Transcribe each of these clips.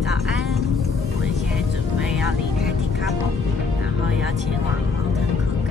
早安，我们现在准备要离开 t i k a p 然后要前往 Mountain Cook。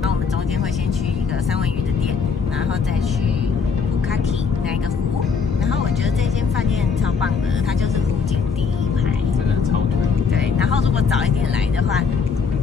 那我们中间会先去一个三文鱼的店，然后再去 Pukaki 那个湖。然后我觉得这间饭店超棒的，它就是湖景第一排，真的超推。对，然后如果早一点来的话，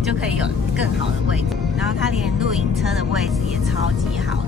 就可以有更好的位置。然后它连露营车的位置也超级好。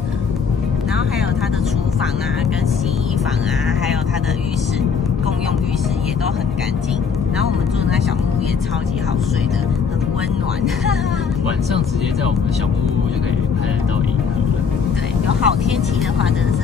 然后还有它的厨房啊，跟洗衣房啊，还有它的浴室。共用浴室也都很干净，然后我们住的那小木屋也超级好睡的，很温暖。晚上直接在我们的小木屋就可以拍得到银河了。对，有好天气的话，真的是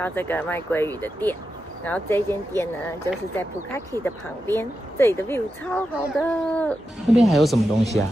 到这个卖鲑鱼的店，然后这间店呢，就是在 Pukaki 的旁边，这里的 view 超好的。那边还有什么东西啊？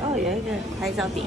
哦，有一个拍照点。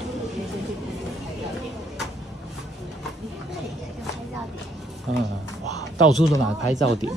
嗯，哇，到处都拿拍照点。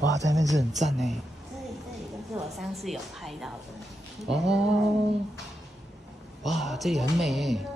哇，在那边是很赞呢。这里这里都是我上次有拍到的。哦。哇，这里很美哎。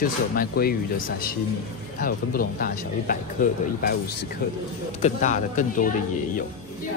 就是有卖鲑鱼的沙西米，它有分不同大小，一百克的、一百五十克的，更大的、更多的也有。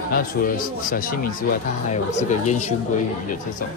然后除了沙西米之外，它还有这个烟熏鲑鱼的这种。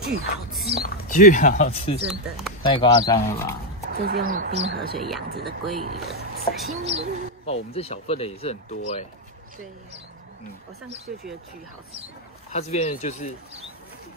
巨好吃，巨好吃，真的太夸张了吧？这是用冰河水养殖的鲑鱼的沙西米。哇，我们这小份的也是很多哎。对呀，嗯，我上次就觉得巨好吃。它这边就是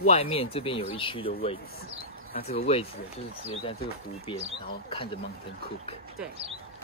外面这边有一区的位置，那这个位置就是直接在这个湖边，然后看着 Mountain Cook。对，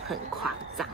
很夸张。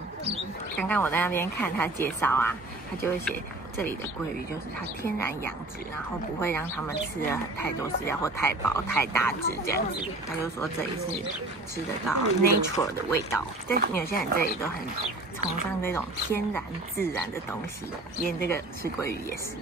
刚刚我在那边看他介绍啊，他就会写这里的鲑鱼就是它天然养殖，然后不会让他们吃了太多饲料或太饱、太大只这样子。他就说这里是吃得到 nature 的味道。在有些人这里都很崇尚这种天然自然的东西，连这个吃鲑鱼也是。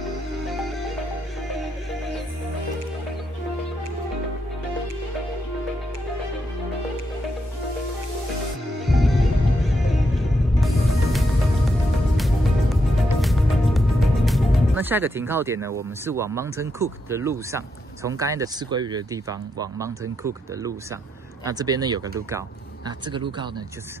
下一个停靠点呢？我们是往 Mountain Cook 的路上，从刚才的吃鲑鱼的地方往 Mountain Cook 的路上。那这边呢有个路告，那这个路告呢就是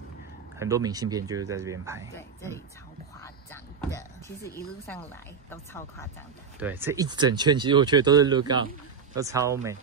很多明信片就是在这边拍。对，这里超夸张的，其实一路上来都超夸张的。对，这一整圈其实我觉得都是路告，都超美。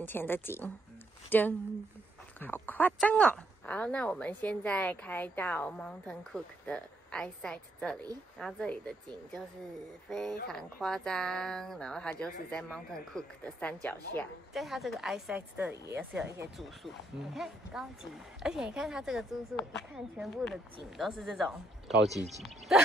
眼前的景，真好夸张哦！好，那我们现在开到 Mountain Cook 的。Eyesight 这里，然后这里的景就是非常夸张，然后它就是在 Mountain Cook 的山脚下，在它这个 Eyesight 这里也是有一些住宿，你看高级，而且你看它这个住宿，一看全部的景都是这种高级景，对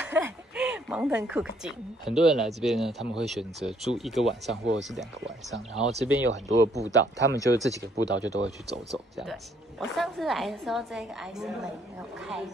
，Mountain Cook 景。很多人来这边呢，他们会选择住一个晚上或者是两个晚上，然后这边有很多的步道，他们就这几个步道就都会去走走这样子。我上次来的时候，这个 Eyesight 没有开。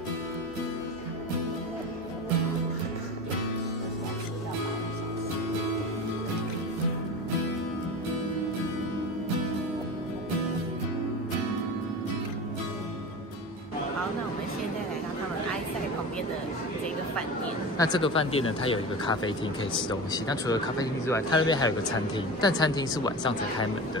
那这个饭店呢，它有一个咖啡厅可以吃东西。那除了咖啡厅之外，它那边还有个餐厅，但餐厅是晚上才开门的。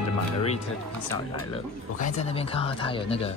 我的妈！玛格丽特披萨来了。我刚才在那边看到它有那个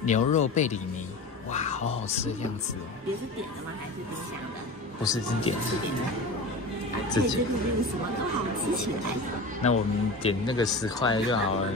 牛肉贝里尼，哇，好好吃的样子哦。也是点的吗？还是冰箱的？不是，是点是点的。自己。什么都好吃起来。那我们点那个十块就好了。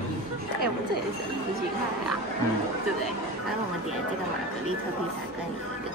哎，我们这也是十几块啊。嗯，对不对？然后我们点这个玛格丽特披萨跟一个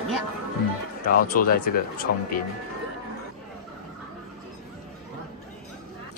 饮料。嗯，然后坐在这个窗边。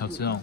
好吃哦，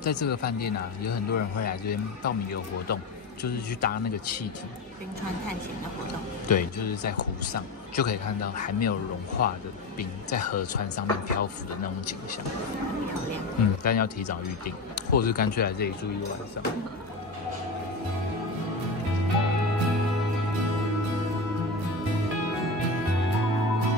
在这个饭店啊，有很多人会来这边报名有活动，就是去搭那个汽艇冰川探险的活动。对，就是在湖上就可以看到还没有融化的冰在河川上面漂浮的那种景象，漂亮。嗯，但要提早预定，或者是干脆来这里住一晚上。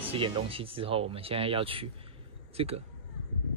吃点东西之后，我们现在要去这个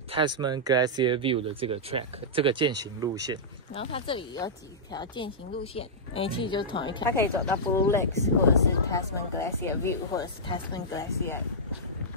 Tasman Glacier View 的这个 track，这个践行路线。然后它这里有几条践行路线，哎，其实就是同一条。它可以走到 Blue Lakes，或者是 Tasman Glacier View，或者是 Tasman Glacier，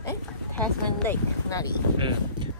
哎，Tasman Lake 那里。嗯。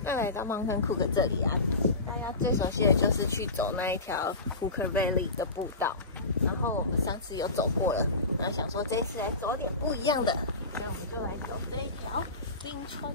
那来到 Mountain Cook 这里啊，大家最熟悉的就是去走那一条 Hooker Valley 的步道。然后我们上次有走过了，然后想说这一次来走点不一样的。那我们就来走这一条冰川。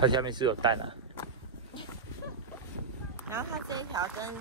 它下面是有蛋啊。然后它这一条跟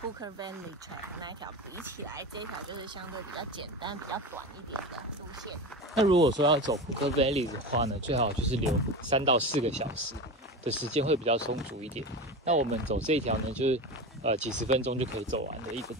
Hooker Valley Track 那一条比起来，这一条就是相对比较简单、比较短一点的路线。那如果说要走 Hooker Valley 的话呢，最好就是留三到四个小时的时间会比较充足一点。那我们走这一条呢，就是呃几十分钟就可以走完的一个。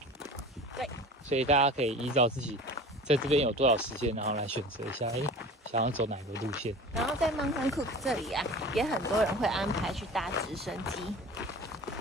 对。所以大家可以依照自己在这边有多少时间，然后来选择一下，哎。想要走哪个路线？然后在 Mountain Cook 这里啊，也很多人会安排去搭直升机，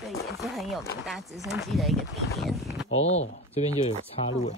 这也是很有名搭直升机的一个地点。哦，这边就有岔路了。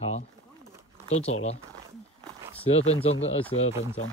好，都走了，十二分钟跟二十二分钟。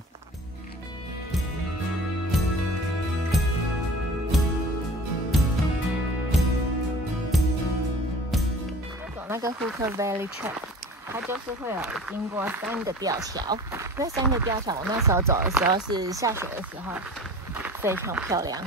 走那个 Hooker Valley Trail。它就是会有经过三个吊桥，那三个吊桥，我那时候走的时候是下雪的时候，非常漂亮，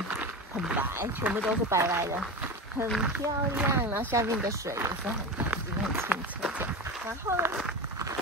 很白，全部都是白白的，很漂亮。然后下面的水也是很干净、很清澈的。然后呢，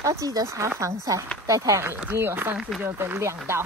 要记得擦防晒，戴太阳眼镜，因为我上次就被亮到。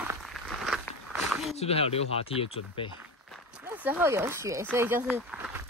是不是还有溜滑梯的准备？那时候有雪，所以就是。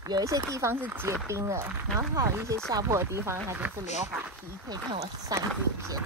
有一些地方是结冰了，然后还有一些下坡的地方，它就是溜滑梯，可以看我散步着。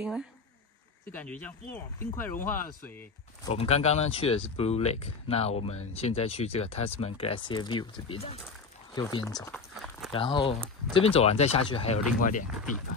冰哦！冰啊！这感觉像哇，冰块融化的水。我们刚刚呢去的是 Blue Lake，那我们现在去这个 Tasman Glacier View 这边。右边走，然后这边走完再下去还有另外两个地方，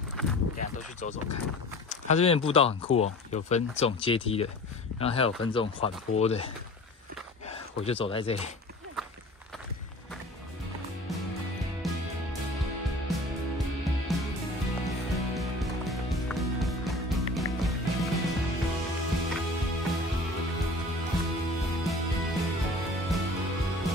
等下都去走走看。它这边的步道很酷哦，有分这种阶梯的，然后还有分这种缓坡的。我就走在这里。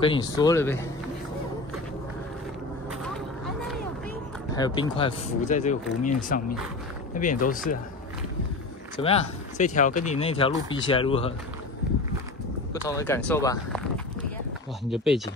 跟你说了呗，还有冰块浮在这个湖面上面，那边也都是啊。怎么样？这条跟你那条路比起来如何？不同的感受吧。哇，你的背景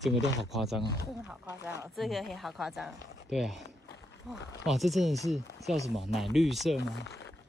整个都好夸张啊！真的好夸张哦，这个也好夸张。对啊。哇哇，这真的是叫什么奶绿色吗？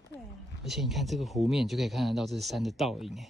对啊。而且你看这个湖面，就可以看得到这山的倒影哎。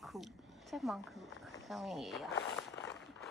酷，在芒库上面也有。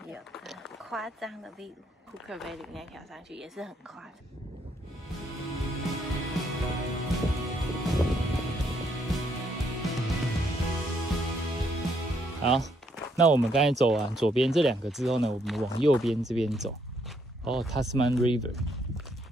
有很夸张的 view，库克威里那条上去也是很夸张。好，那我们刚才走完左边这两个之后呢，我们往右边这边走。哦，Tasman River，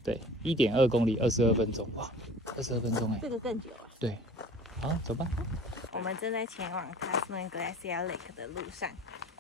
对，一点二公里，二十二分钟，哇，二十二分钟哎，这个更久啊。对，好，走吧。我们正在前往 Tasman Glacier Lake 的路上。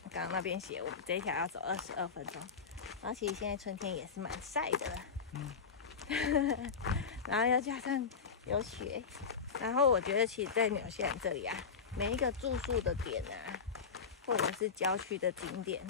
刚刚那边写我们这一条要走二十二分钟，而且现在春天也是蛮晒的了。嗯，然后又加上有雪，然后我觉得其实，在纽西兰这里啊，每一个住宿的点啊，或者是郊区的景点，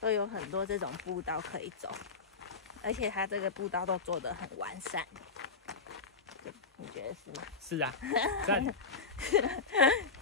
都有很多这种步道可以走，而且它这个步道都做得很完善。你觉得是吗？是啊，赞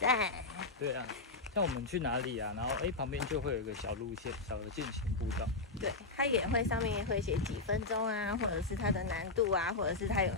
赞。对啊，像我们去哪里啊，然后哎旁边就会有一个小路线，小的进行步道。对，它也会上面也会写几分钟啊，或者是它的难度啊，或者是它有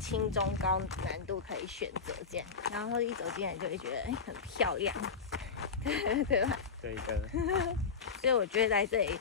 轻、中、高难度可以选择这样。然后一走进来就会觉得哎很漂亮，对吧？对的。所以我觉得在这里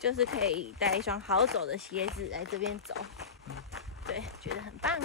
就是可以带一双好走的鞋子来这边走，对，觉得很棒。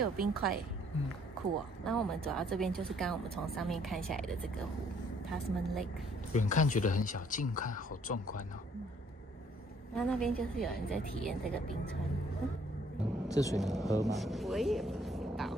就有冰块，嗯，酷哦。然后我们走到这边，就是刚刚我们从上面看下来的这个湖，Tasman Lake。远看觉得很小，近看好壮观哦。然后那边就是有人在体验这个冰川，这水能喝吗？我也不知道。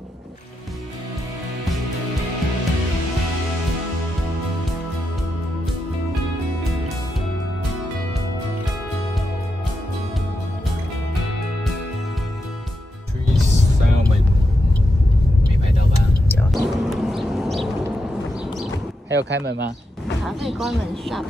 还有开门吗？咖啡关门 shop，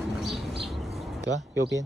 走啊，右边。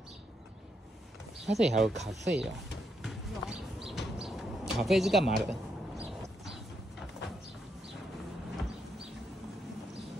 它这里还有咖啡哦。咖啡是干嘛的？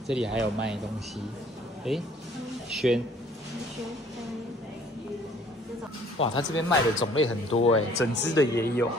这里还有卖东西。诶，轩。哇，它这边卖的种类很多哎，整只的也有，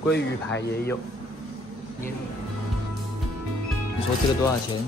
鲑鱼排也有。你你说这个多少钱？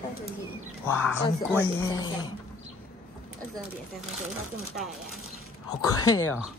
二十几，哇，很贵耶，二十二点三分，所以它这么大呀，好贵哦。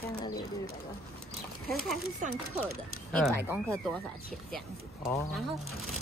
这样二六六的了。可是它是算克的，一嗯百公克多少钱这样子？哦，然后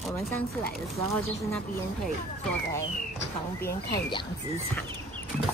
我们上次来的时候，就是那边可以坐在旁边看养殖场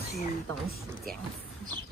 吃东西这样子。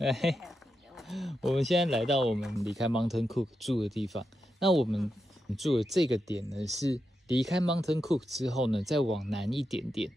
哎，我们现在来到我们离开 Mountain Cook 住的地方。那我们住的这个点呢，是离开 Mountain Cook 之后呢，再往南一点点。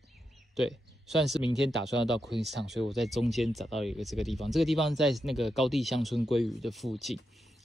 对，算是明天打算要到 Queenstown，所以我在中间找到一个这个地方。这个地方在那个高地乡村鲑鱼的附近，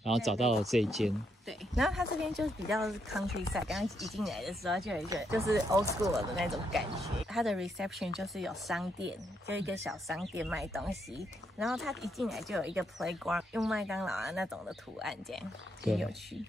然后找到了这一间。对，然后它这边就是比较 countryside，刚刚一进来的时候就有一个就是 old school 的那种感觉。它的 reception 就是有商店，就一个小商店卖东西，然后它一进来就有一个 playground，用麦当劳啊那种的图案，这样很有趣。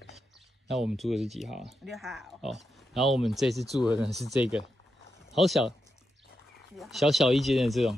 那我们住的是几号啊？六号，哦，然后我们这次住的呢是这个，好小，小小一间的这种，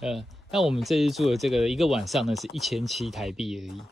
呃，那我们这次住的这个一个晚上呢是一千七台币而已。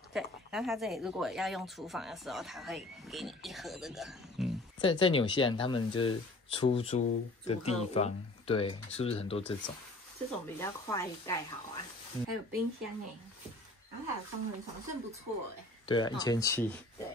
对，然后它这里如果要用厨房的时候，他会给你一盒这个。嗯，在在纽西兰他们就是出租的地方，对，是不是很多这种？这种比较快盖好啊，还有冰箱哎，然后还有双人床，算不错哎。对啊，一千七。对，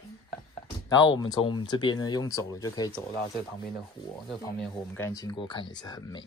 然后我们从我们这边呢用走了就可以走到这个旁边的湖哦，这个旁边的湖我们刚才经过看也是很美。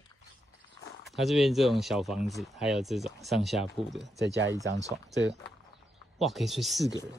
它这边这种小房子，还有这种上下铺的，再加一张床，这个哇可以睡四个人。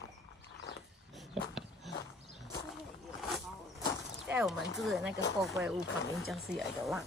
在我们住的那个货柜屋旁边，就是有一个 lounge，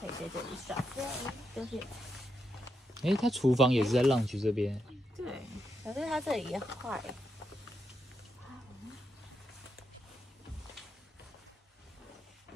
可以在这里耍飞，就是诶，它厨房也是在浪区这边，对，可是它这里也坏，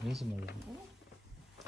没什么人。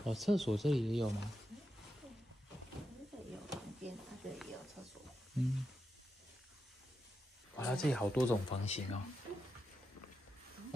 哦，厕所这里也有吗？这里有房间，它这里也有厕所。嗯。哇，它这里好多种房型哦。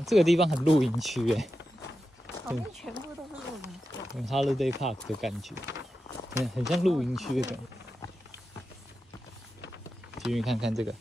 这个地方很露营区诶，旁边全部都是露营车，很 Holiday Park 的感觉，很很像露营区的感觉。进去看看这个，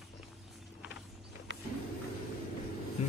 嗯，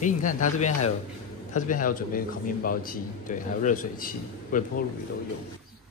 诶，你看它这边还有，它这边还有准备烤面包机，对，还有热水器、微波炉也都有。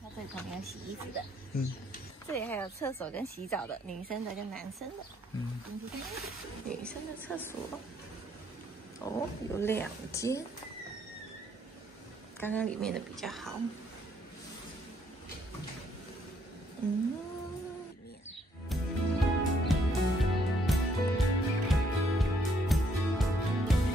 它这里可能有洗衣服的，嗯这里还有厕所跟洗澡的，女生的跟男生的。嗯，女生的厕所，哦，有两间，刚刚里面的比较好。嗯。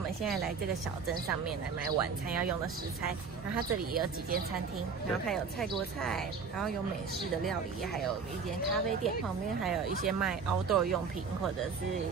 我们现在来这个小镇上面来买晚餐要用的食材。然后它这里也有几间餐厅，然后它有泰国菜，然后有美式的料理，还有一间咖啡店，旁边还有一些卖 outdoor 用品或者是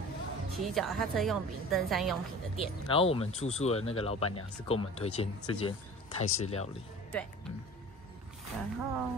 骑脚踏车用品、登山用品的店。然后我们住宿的那个老板娘是跟我们推荐这间泰式料理。对，嗯。然后，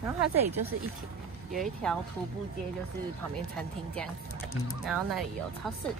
然后它这里就是一条有一条徒步街，就是旁边餐厅这样子。嗯。然后那里有超市。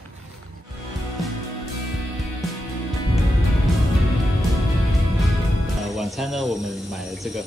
餐呢，我们买了这个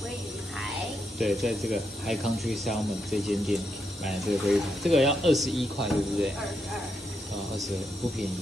鲑鱼排。对，在这个 High Country Salmon 这间店买了这个鲑鱼排，这个要二十一块，对不对？二十二。啊，二十二，不便宜。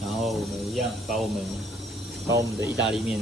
然后我们一样把我们把我们的意大利面，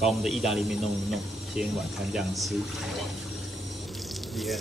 把我们的意大利面弄一弄，今天晚餐这样吃。厉害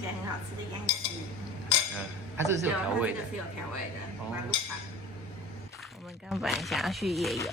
的样子。它这是有调味的，是有调味的。哦。我们刚本来想要去夜游，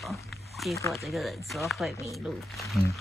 结果这个人说会迷路。嗯。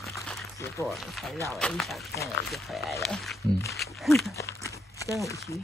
结果我们才绕了一小圈而已就回来了。嗯。真委屈，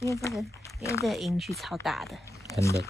因为这个，因为这个营区超大的。真的。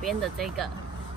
边的这个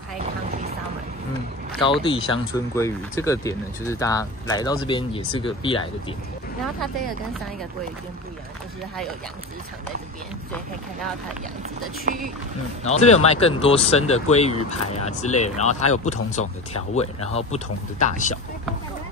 High Country Salmon，嗯，高地乡村鲑鱼这个点呢，就是大家来到这边也是个必来的点。然后它这个跟上一个鲑鱼店不一样，就是它有养殖场在这边，所以可以看到它养殖的区域。嗯，然后这边有卖更多生的鲑鱼排啊之类的，然后它有不同种的调味，然后不同的大小。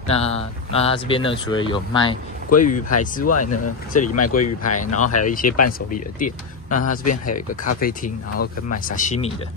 那那它这边呢，除了有卖鲑鱼排之外呢，这里卖鲑鱼排，然后还有一些伴手礼的店。那它这边还有一个咖啡厅，然后跟卖沙西米的。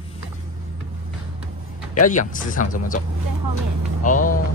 要养殖场怎么走？在后面。哦。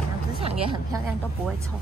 养殖场也很漂亮，都不会臭。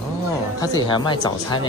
哦，它这里还要卖早餐呢，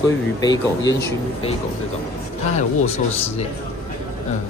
鲑鱼杯狗、烟熏杯狗这种。它还有握寿司哎。嗯。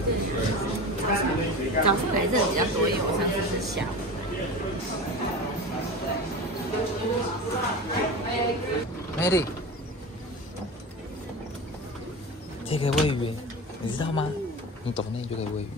早上来这里比较多，因为我上次是下午。Mary，这个喂鱼，你知道吗？你懂那就可以喂鱼。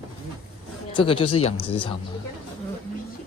这个就是养殖场吗？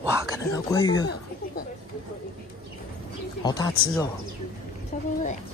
哇，看得到鲑鱼啊！好大只哦！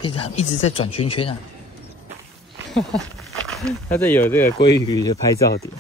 一直一直在转圈圈啊！哈哈，它这有这个鲑鱼的拍照点。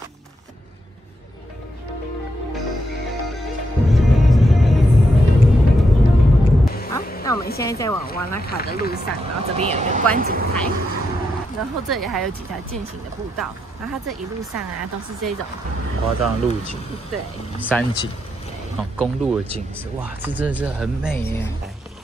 现在在往瓦拉卡的路上，然后这边有一个观景台，然后这里还有几条践行的步道，然后它这一路上啊都是这种夸张路景，对，山景，哦，公路的景色，哇，这真的是很美耶！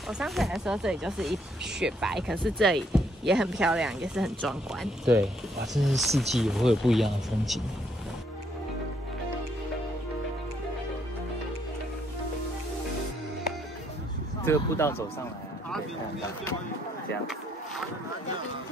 我上次来的时候，这里就是一雪白，可是这里也很漂亮，也是很壮观。对，哇，真是四季也会有不一样的风景。这个步道走上来啊，就可以看到这样子，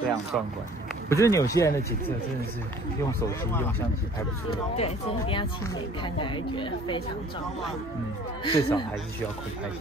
非常壮观。我觉得纽西兰的景色真的是用手机、用相机拍不出来。对，这一定要亲眼看才会觉得非常壮观。嗯，最少还是需要空拍机。